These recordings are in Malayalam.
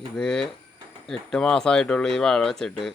ഇത് എട്ട് മാസമായിട്ടുള്ള ഈ വാഴ വെച്ചിട്ട്.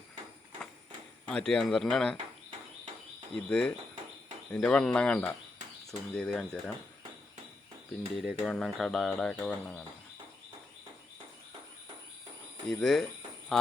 ആറ്റുകാന്തരനാണ് ഇത് ഇതിന്റെ വണ്ണം കണ്ട. സൂം ചെയ്ത് കാണിച്ചു തരാം. പിണ്ടിയുടെയൊക്കെ വണ്ണം കടാടൊക്കെ വണ്ണം കണ്ട. ഇത്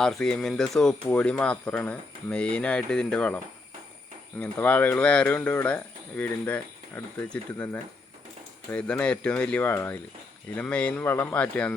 ആർ സി എമ്മിന്റെ സോപ്പ് പൊടി മാത്രമാണ് മെയിനായിട്ട് ഇതിന്റെ വളം. ഇങ്ങനത്തെ വാഴകൾ വേറെ ഉണ്ട് ഇവിടെ വീടിന്റെ അടുത്ത് ചുറ്റും തന്നെ. ഇതാണ് ഏറ്റവും വലിയ വാഴ അതിൽ ഇതിലെ മെയിൻ വളം ആറ്റുകാ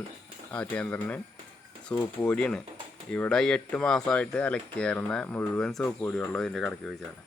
ആറ്റുകാന്തറിന് സോപ്പ് പൊടിയാണ് ഇവിടെ എട്ട് മാസമായിട്ട് അലക്കിയായിരുന്ന മുഴുവൻ സോപ്പ് പൊടിയുള്ളത് ഇതിന്റെ കടക്ക് വെച്ചാണ്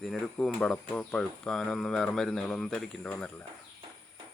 ഇതിനൊരു കൂമ്പടപ്പോ പഴുപ്പോ അങ്ങനെ ഒന്നും വേറെ മരുന്നുകളൊന്നും തെളിക്കേണ്ടി വന്നിട്ടില്ല.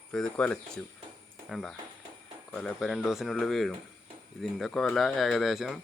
അപ്പോൾ ഇത് കൊലച്ചു. വേണ്ട കൊല ഇപ്പോൾ രണ്ട് ദിവസത്തിനുള്ളിൽ വീഴും. ഇതിന്റെ കൊല ഏകദേശം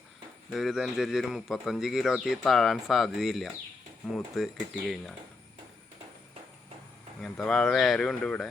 ഒരു ഇതനുസരിച്ച് ഒരു മുപ്പത്തഞ്ച് കിലോത്തിൽ താഴാൻ സാധ്യതയില്ല. മൂത്ത് കിട്ടിക്കഴിഞ്ഞാൽ. ഇങ്ങനത്തെ വാഴ വേറെ ഉണ്ട് ഇവിടെ.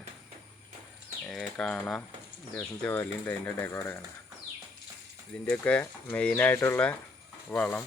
കാണാം. അത്യാവശ്യം ചോലയുണ്ട് അതിന്റെ ഇടയിൽ കൂടെ കാണാം ഇതിന്റെയൊക്കെ മെയിനായിട്ടുള്ള വളം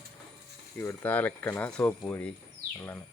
ഇവിടുത്തെ അലക്കണ സോപ്പ് പൊടി ഉള്ളതാണ്?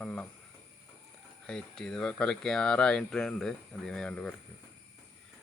വണ്ണം. ഹൈറ്റ് ഇത് കലക്കാറായിട്ടുണ്ട് അധികം വേണ്ട കുറച്ച്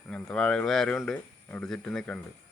അങ്ങനത്തെ വാഴകൾ വേറെയുണ്ട്. ഇവിടെ ചുറ്റും നിൽക്കുന്നുണ്ട്